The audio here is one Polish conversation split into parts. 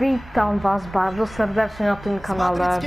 Witam Was bardzo serdecznie na tym kanale.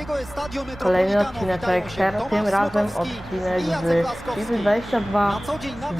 Kolejny odcineczek, teraz tym razem odcinek z FIFA 22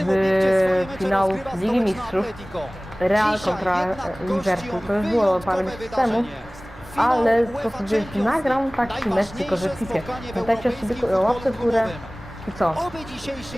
z finału Ligi Mistrzów. Real kontra Liverpool, to już było parę miesięcy temu, ale to sobie nagram taki mecz tylko, że FIFA. Pamiętajcie o sobie o łapce w górę i co?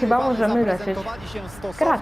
Chyba możemy lecieć grać.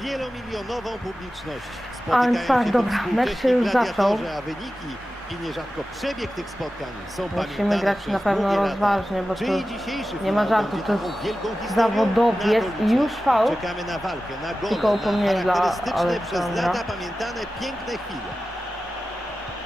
Wielomilionową publiczność. A, Spotykają tak, się dobra, tu mecz się już zaczął. gladiatorzy, A wyniki i nierzadko przebieg tych spotkań są Musimy grać na pewno rozważnie, bo dzisiejszy nie ma będzie to jest zawodowiec i już faul. Czekamy na walkę, na gole, Tylko upomnienie dla Aleksandra. lata pamiętane piękne chwile.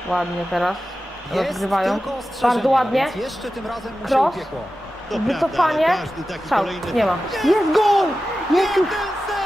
Ładnie teraz rozgrywają. Bardzo ładnie. Cross. Wycofanie. Strzał. Nie ma. Jest gol! Jest już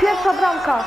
pierwsza bramka.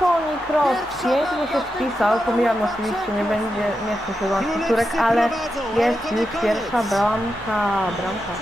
Toni Kroos pięknie się spisał. Pomijam oczywiście, nie będzie, nie chcę się łączyć turek, ale jest już pierwsza bramka. Bramka.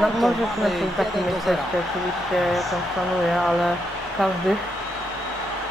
No, może to w meczu takim jesteście, oczywiście jakąś szanuję, ale każdy.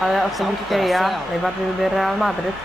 Ale osobiście ja najbardziej lubię Real Madryt.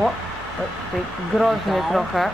O, tutaj groźny Militao. trochę.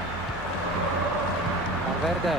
Valverde.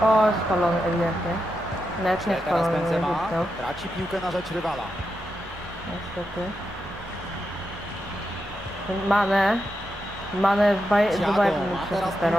O, spalony ewidentnie. Nawet nie Teraz spalony, nie Benzema. wypchnął, Traci piłkę na rzecz rywala. niestety. Mane. Mane w Baj do Thiago Bayernu ma teraz piłkę.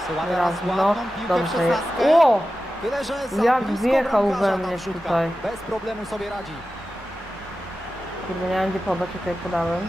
Wysyła Teraz teraz no, ładną piłkę dobrze przez jest. laskę. O! Tyle, że za Jak blisko wjechał bramkarza we ta mnie wrzutka. tutaj. Bez problemu sobie radzi. Kurde, nie mam gdzie podać, tutaj podałem.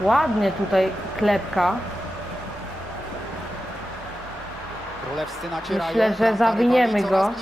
Ładnie tutaj klepka. Królewscy nacierają. Myślę, że zawiniemy go.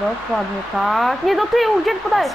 Dokładnie tak. Nie do tyłu, gdzie podajesz?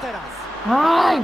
Teraz. Aj!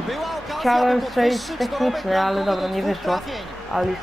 Chciałem strzelić dorobek ale dobra, do nie wyszło.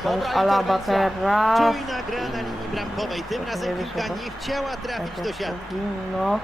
Dobra Alaba teraz. Czujna gra na linii bramkowej. Tym Nie razem piłka nie chciała trafić do siatki. No.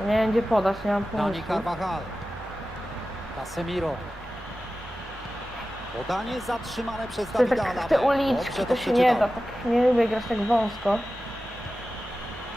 Nie wiem gdzie podać, nie mam Dani pomysłu. Carvajal. Casemiro. Podanie zatrzymane przez Te, Dawida tak, Alabę. te uliczki Dobrze to się nie da, tak nie lubię grać tak wąsko.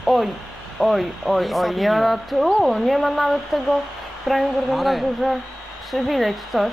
Oj, oj, oj, I oj, nie ma, Fabinho. na, tu, nie ma nawet tego Freiburg Mane. razu, że przywilej czy coś.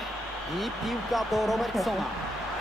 I piłka do Robertsona.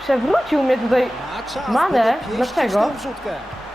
Przewrócił mnie tutaj. Na czas, Mane? Dlaczego? wrzutkę.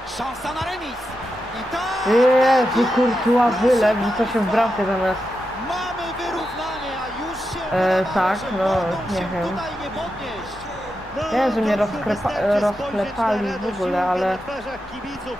Szansa na remis. Jezu, kurtua wylew, co się w bramkę zamiast. Mamy wyrównanie, a już się E, tak, no, nie wiem. nie. No, że mnie rozklepa- rozklepali w ogóle, ale-.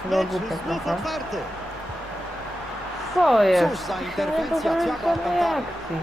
No, znów trochę. Co jest? Cóż za Nie interwencja żadnej Alcantara. akcji.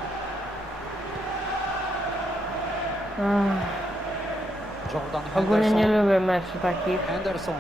Ech, Ogólnie nie lubię meczy takich. Henderson.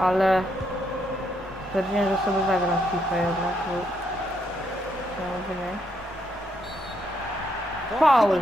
ale stwierdziłem, że sobie zagram w FIFA jednak, bo czemu by nie. Faul.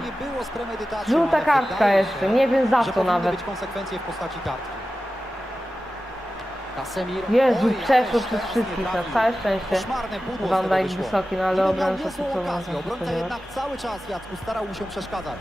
Żółta kartka jeszcze, nie wiem za co nawet. być konsekwencje w postaci kartki. Casemiro. Jezu, przeszło przez wszystkich, na całe szczęście. Dijk wyszło. wysoki, no ale okazję. się Obrońca jednak cały czas mu się przeszkadzać.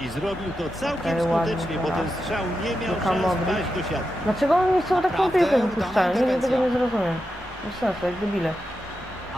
I zrobił to całkiem ładnie skutecznie, bo teraz. ten strzał nie miał Luka szans Modric. wpaść do siatki. Dlaczego oni chcą taką Naprawdę piłkę udana wypuszczają? Nigdy tego interwencja. nie zrozumiem. Bez sensu, jak debile.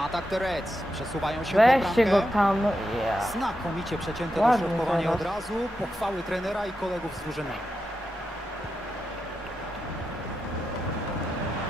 Atak the Reds. Przesuwają się Weźcie po go bramkę. tam, ja. Znakomicie przecięte Ładnie dośrodkowanie teraz. od razu. Pochwały trenera i kolegów z drużyny.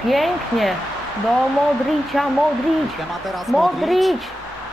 Pięknie! Do Modricia, Modric! Piłkę ma teraz Modric!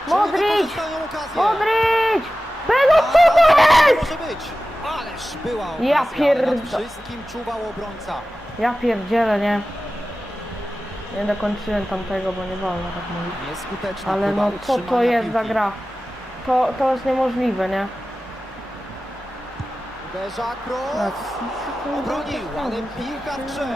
Modric! okazję? Modric! Tak, jest? Może być. Ależ była okazja, Ja ale pierd- nad wszystkim czuwał obrońca. Ja pierdzielę, nie? Nie dokończyłem tamtego, bo nie wolno tak mówić. Nieskuteczna Ale próba no co to utrzymania jest za piłki. gra? To, to jest niemożliwe, nie? Uderza No, Kroos. Obronił, ale piłka w grze.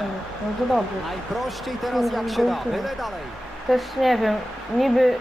No to dobrze. Najprościej teraz jak się da. Byle dalej. Też nie wiem, niby,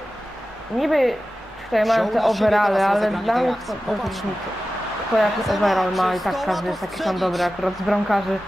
niby tutaj mają te overale, ale dla mnie akcji. to, jak overall ma i tak każdy jest taki sam dobry, akurat z bramkarzy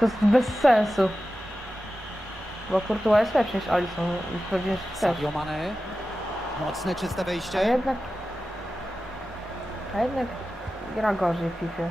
to jest bez sensu. Bo Courtois jest lepszy niż Alisson i pewnie też. Sadio Mane. Mocne, czyste A wejście. jednak, a jednak gra gorzej w FIFA.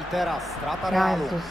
I teraz strata Realu. Jezus.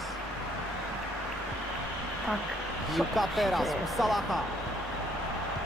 Tak. Piłka teraz u Salaha.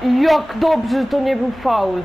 Jak dobrze, że to nie był faul.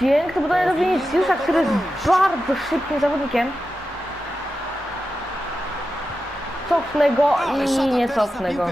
Piękne podanie do Viniciusa, który jest bardzo szybkim zawodnikiem. Cofnę go i nie cofnę go.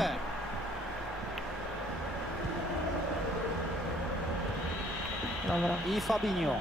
Dobra, I Fabinho.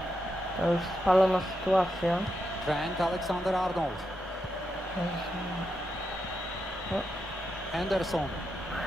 to już spalona sytuacja. Trent Alexander-Arnold. Henderson.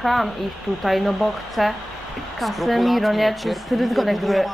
Ham ich tutaj, no bo chce Casemiro, nie? To jest ryzykonek, który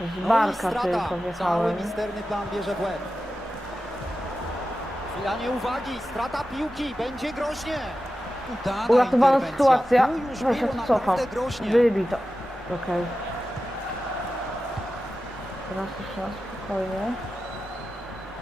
z barka tylko Cały wjechałem. misterny plan bierze w łeb. Chwila nieuwagi, strata piłki, będzie groźnie. Udana Uratowana sytuacja. Weź się groźnie. Wybij to. Okej. Teraz jeszcze na spokojnie.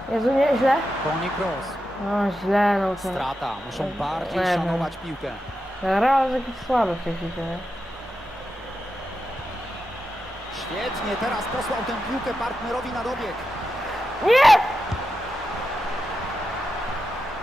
Jezu, nie, źle? Toni Kroos. No źle, no to... Strata, muszą bardziej Nie wiem. szanować piłkę. Real jest jakiś słaby w tej chwili, nie? Świetnie, teraz posłał tę piłkę partnerowi na dobieg. Nie!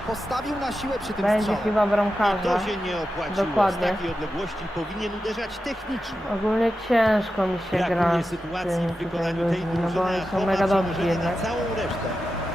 Postawił na siłę przy tym Będzie strzale. chyba I bramkarza. to się nie opłaciło. Dokładnie. Z takiej odległości powinien uderzać technicznie. Ogólnie ciężko mi się gra Brakuje z sytuacji w wykonaniu tej no bo drużyny, oni a są to mega dobrzy jednak. całą resztę.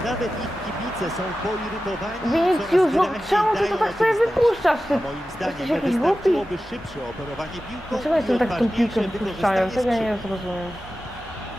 Nawet ich kibice są poirytowani Vinicius, coraz no czemu ty to tak sobie wypuszczasz? Ty? Moim zdaniem Jesteś jakiś głupi? szybsze operowanie piłką Dlaczego jestem tak tą piłkę wypuszczają? Tego nie skrzydła. zrozumiem.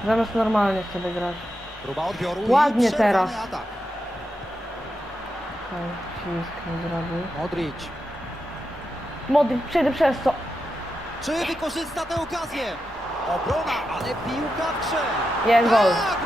Zamiast normalnie sobie grać. Próba odbioru Ładnie teraz. atak. Okej, nie zrobił. Modric. Modric, przejdę przez to. Czy wykorzysta tę okazję? Obrona, ale piłka w grze. Jest gol. Tak,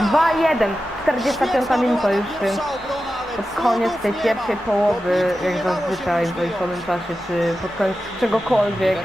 bramka! 2-1. 45 minuta już Pod koniec tej pierwszej połowy, jak zazwyczaj w ojcowym czasie, czy pod koniec czegokolwiek.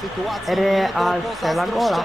sytuacji Real strzela gola.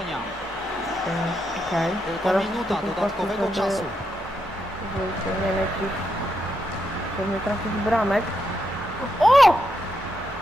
Okej. Tylko Teraz minuta dodatkowego żeby- czasu. żeby nie mieć ich, żeby nie trafić bramek. O!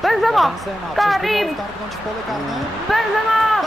Benzema! Karim! Benzema!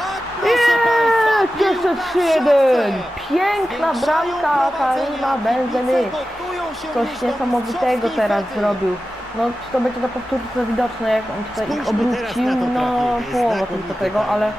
Jest! Jeszcze w 3-1! szafce. Piękna bramka Karima Benzemy. Coś niesamowitego teraz zrobił. No, czy to będzie na powtórce widoczne, jak on tutaj ich obrócił, no połowa tylko tego, ale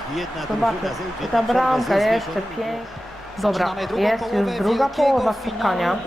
zobaczę. I ta bramka ze jeszcze piękna. Dobra, jest już druga połowa spotkania.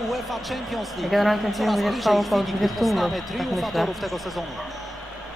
Generalnie ten film będzie trwał około chwili, gdy 20 minut, tak myślę.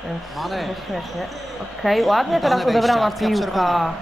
Więc Mane. trochę śmiesznie. Okej, ładnie Udane teraz odebrana wejście, akcja piłka przerwana.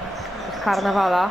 z karnawala.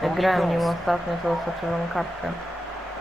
Toni Grałem nim Kroos. ostatnio, to dostał czerwoną kartkę.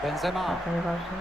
Benzema. To nieważne.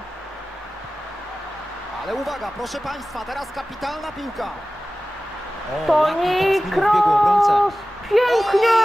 Ale uwaga, proszę Państwa, teraz kapitalna piłka. O, Toni ładnie teraz minął w biegu obrońcę. Kroos! Pięknie!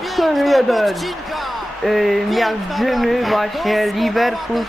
Piękna 4-1. podcinka. Yy, miażdżymy właśnie Liverpool,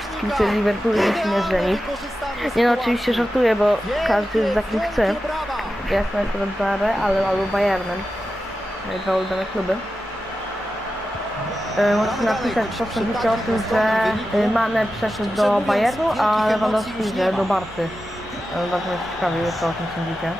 Liverpoolu są Idealne zmierzeni. wykorzystanie Nie no, oczywiście żartuję, bo każdy Wielkie, za kim chce. Ja jestem akurat za Realem albo Bayernem. Moje dwa ulubione kluby. Możecie napisać, co sądzicie o tym, że e, Mane przeszedł do Bayernu, a Lewandowski, że do Barcy. E, Bardzo mnie ciekawi, co o tym sądzicie.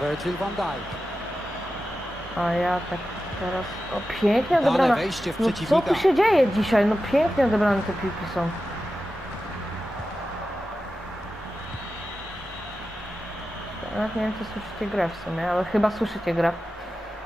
Virgil van Dijk. A ja tak teraz... O, pięknie Dane odebrana. wejście w No co przeciwnika. tu się dzieje dzisiaj? No pięknie odebrane te piłki są. Nawet nie wiem, czy słyszycie grę w sumie, ale chyba słyszycie grę.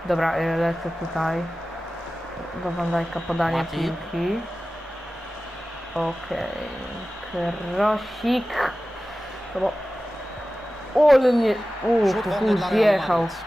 Dobra, y, lecę tutaj. Do Van Dijk'a podanie Mati. piłki. Okej. Krosik. To bo... Ole mnie... Uuu, Rzut to wolny tu dla Realu zjechał. Madryt.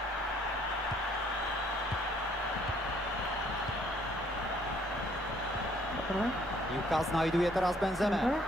Dobra. Piłka znajduje teraz Benzemę. Dobra.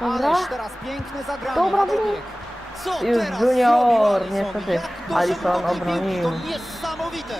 Dobra. Ależ teraz piękne zagranie Dobra. Co Już teraz junior, zrobił niestety. Jak Alisson obronił. To niesamowite.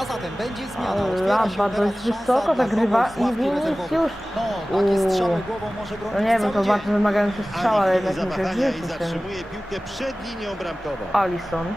A zatem będzie zmiana. Laba dość wysoko zagrywa i. Vinicius. No, takie Uuu. strzały głową może bronić No nie wiem, to bardzo wymagający strzał, ale jednak muszę zawahania i rzucić ten zatrzymuje piłkę przed linią bramkową. Alisson.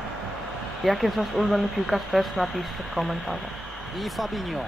Jaki jest wasz ulubiony piłkarz też napiszcie w komentarzach. I Fabinho.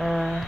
E,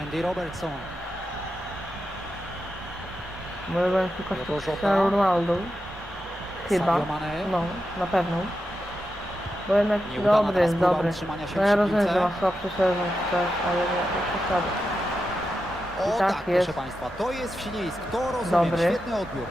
Andy Robertson. to Jota. Cristiano Ronaldo. Chyba. No, na pewno. Bo jednak dobry jest, dobry. No ja rozumiem, że ma słabszy sezon ale nie, nie przesady. I tak, tak jest. proszę Państwa, to jest ślisk, to rozumiem, Dobry. świetny odbiór.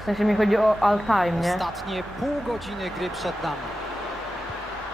W sensie mi chodzi o all time, nie? Ostatnie pół godziny gry przed nami.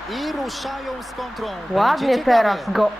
I ruszają z kontrą. Ładnie teraz go...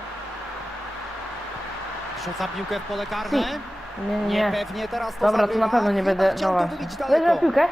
Rzuca piłkę w pole karne. Nie, nie, nie. Niepewnie teraz to Dobra, to na pewno nie będę... No wybić Leży na piłkę?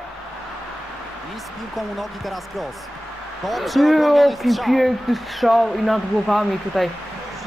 I z piłką u nogi teraz cross. Jaki piękny strzał i nad głowami tutaj.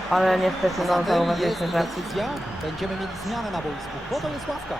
Ale niestety no zauważyliśmy, że decyzja. Będziemy mieli zmianę na boisku, bo to jest ławka.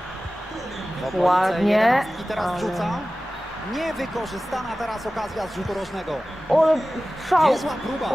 Obrońcę Ładnie, jedenastki teraz ale-. Niewykorzystana teraz okazja z rzutu rożnego. Ale strzał! Niezła próba.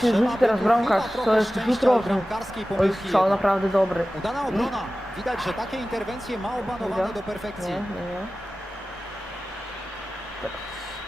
Się rzuci teraz by bramkarz, to trochę jest szczęścia rzut i rożny. bramkarskiej Oj, pomyłki strzał naprawdę dobry. Udana obrona. Widać, że takie interwencje ma opanowane do perfekcji. Nie, nie, nie.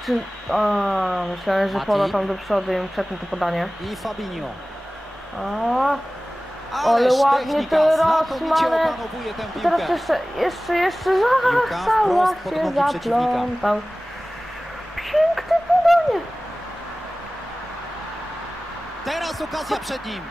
Czy... A, myślałem, że Mati. poda tam do przodu i przetnę to podanie. I Fabinho. A, Ależ ładnie teraz, I teraz jeszcze, jeszcze, jeszcze Piłka za Salah wprost pod się zaplątał. Piękne podanie! Teraz okazja przed nim.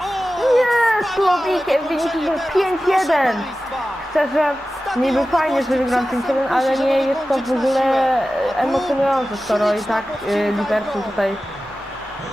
O, Nie, Słowikiem, wykończenie wynik teraz, 5-1. proszę państwa. Szczerze, niby fajnie, że wygram 5 ale nie jest to w ogóle emocjonujące, skoro i tak y, Liverpool tutaj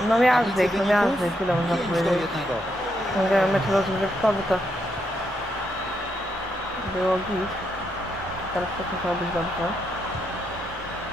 no miażdży no miażdży ich, ile można 5 do powiedzieć. 1. Mówię, mecz rozgrywkowy to było git. Teraz też musiało być dobrze.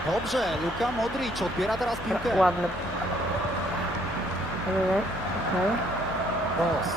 Dobrze, Luka Modric odbiera teraz piłkę. Ładny. Ojej, Okej. Ross.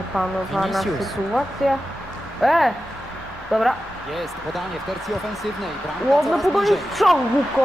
Opanowana Vinicius. sytuacja. E! Dobra, Jest podanie w tercji ofensywnej. Bramka ładne coraz podanie bliżej. strzał, Główko!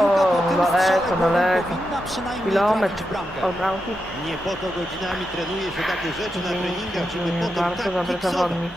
Piłka po tym Daleko, strzale daleko. powinna przynajmniej Kilometr w bramkę. od bramki. Nie po to godzinami trenuje się takie rzeczy na treningach, żeby Nie, potem bardzo tak dobry kiksować. zawodnik.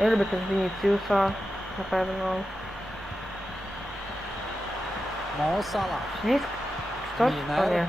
Ja lubię też Viniciusa, na pewno. Mo Salah. Ślisk? Czy coś? Milner. O nie.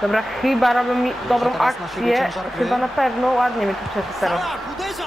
Dobra, chyba robią mi dobrą teraz akcję. Chyba na pewno ładnie mi tu przeszedł teraz. Salah uderza!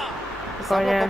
Spokojnie.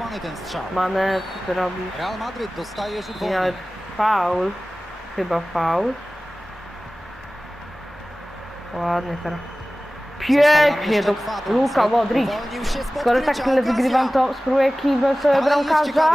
Mane, robisz? Real Madryt dostaje rzut wolny. ale faul. Chyba faul. Ładnie teraz. Pięknie do Luka Modric. Skoro tak tyle wygrywam, to spróbuję kiwnąć sobie bramkarza.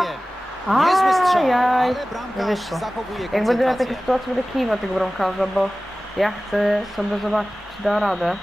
Niezły strzał, Ajaj, ale nie bramkarz wyszło. zachowuje Jak będę miał takie koncentrację. sytuacje, będę kiwał tego bramkarza, bo ja chcę sobie zobaczyć, czy da radę.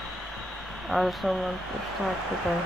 Ale są już tak tutaj.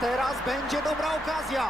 Teraz będzie dobra okazja.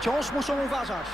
Wciąż muszą uważać.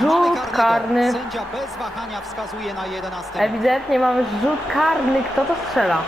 Rzut karnego. karny. Sędzia bez wahania wskazuje na 11. Ewidentnie mamy rzut karny. Kto to strzela?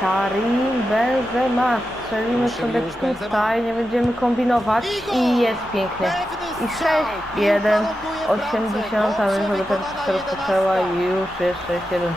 Karim Benzema. Strzelimy Ruszył sobie już Benzema. tutaj, nie będziemy kombinować. I I jest pięknie. I 6, strzał. 1, Piłka ląduje w bramce. 80, a Dobrze więc dopiero się rozpoczęła i już jest 6, 1.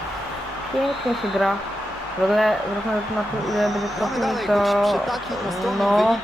Pięknie się gra. W ogóle wracając na to, ile będzie trafił, dalej, to przy takim no,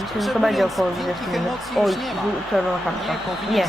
myślę, że to będzie około wielkich 20 minut. Oj, czerwona kartka. Nie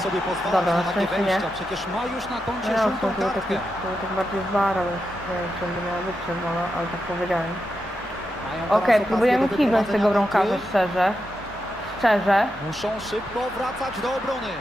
dobra, na szczęście nie. Przecież ma już na koncie Ja żółtą kartkę. tak bardziej z bara, więc nie wiem, czy by miała być czerwona, ale tak powiedziałem. Okej, okazję próbujemy kiwnąć tego bramki. szczerze. Szczerze. Muszą szybko wracać do obrony.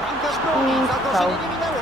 Bramkarz broni, zagrożenie nie minęło.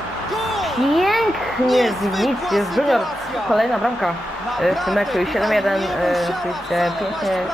Pięknie Vinicius Junior. Kolejna bramka e, w tym meczu i 7-1. Naprawdę e, Oczywiście pięknie e,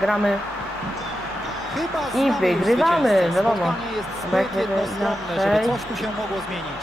gramy. I wygrywamy, wiadomo. Jest zbyt jednostronne, żeby coś tu się mogło zmienić.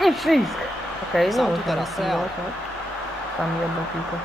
I ślizg. Okej, Są no teraz. Tam jedną piłkę.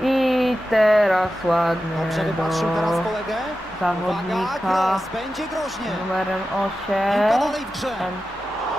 I teraz ładnie Dobrze wypatrzył teraz kolegę. zawodnika Uwaga, cross, będzie groźnie. numerem Piłka 8. dalej w grze.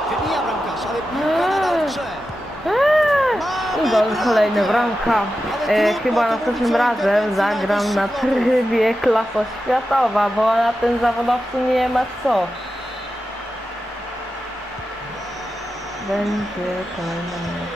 Wybija bramkarz, ale piłka nadal w grze. Eee, I gol, bramka. E, chyba następnym razem zagram na trybie klasa światowa, bo na tym zawodowcu nie ma co. Będzie już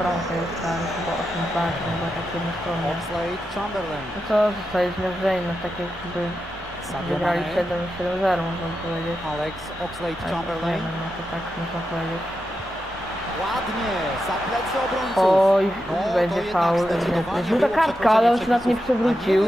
bramkę jest tam chyba 8 2 chyba tak jednostronnie. Oxlade Chamberlain. No co zostaje zmierzenie na takie jakby wygrali Mane. 7-7-0 można powiedzieć. Alex Nie Oxlade-Chamberlain. wiem, no to tak można powiedzieć. Ładnie, za plecy obrońców. Oj, No, będzie to faul. Żółta kartka, ale on się nad nie przewrócił.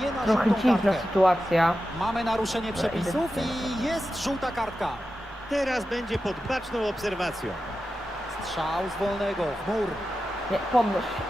Nie Trochę dziwna sytuacja. Mamy naruszenie przepisów i jest żółta kartka. Teraz będzie pod baczną obserwacją. Strzał z wolnego w mur. Nie, podnoś się.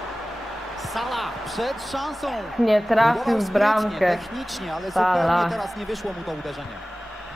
Salah przed szansą. Nie trafił w bramkę. Technicznie, ale Salah. zupełnie teraz nie wyszło mu to uderzenie.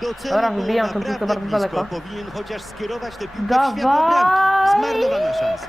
Do celu Dobra, było wybijam tą naprawdę piłkę bardzo blisko. daleko. Powinien chociaż skierować tę piłkę Dawaj! w światło bramki. Zmarnowana szansa.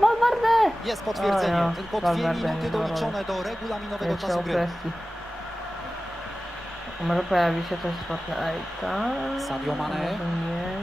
Valverde! Jest potwierdzenie. O Tylko dwie Valverde minuty doliczone do regulaminowego Nie czasu gry. presji. Może pojawi się coś. Ej, tak. Sadio Mane. Może nie.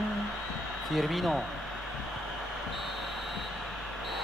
Firmino.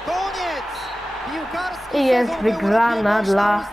Koniec! Piłkarski I jest wygrana dla.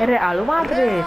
Realu Madryt.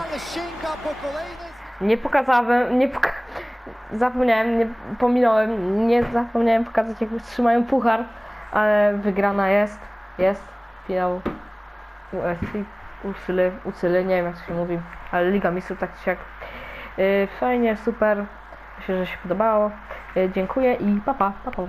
Nie pokazałem, nie poka zapomniałem, nie pominąłem, nie zapomniałem pokazać jak trzymają puchar, ale wygrana jest, jest, finał UFC, Usyly, nie wiem jak to się mówi, ale Liga Mistrzów tak czy siak. Yy, fajnie, super, myślę, że się podobało, yy, dziękuję i pa pa, pa pa. pa.